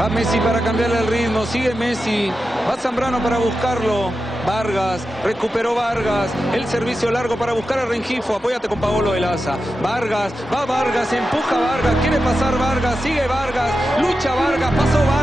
Va Messi para cambiarle el ritmo, sigue Messi. Va Zambrano para buscarlo. Vargas, recuperó Vargas, el servicio largo para buscar a Rengifo, apóyate con Paolo Asa. Vargas, va Vargas, empuja Vargas, quiere pasar Vargas, sigue Vargas, lucha Vargas, pasó Vargas.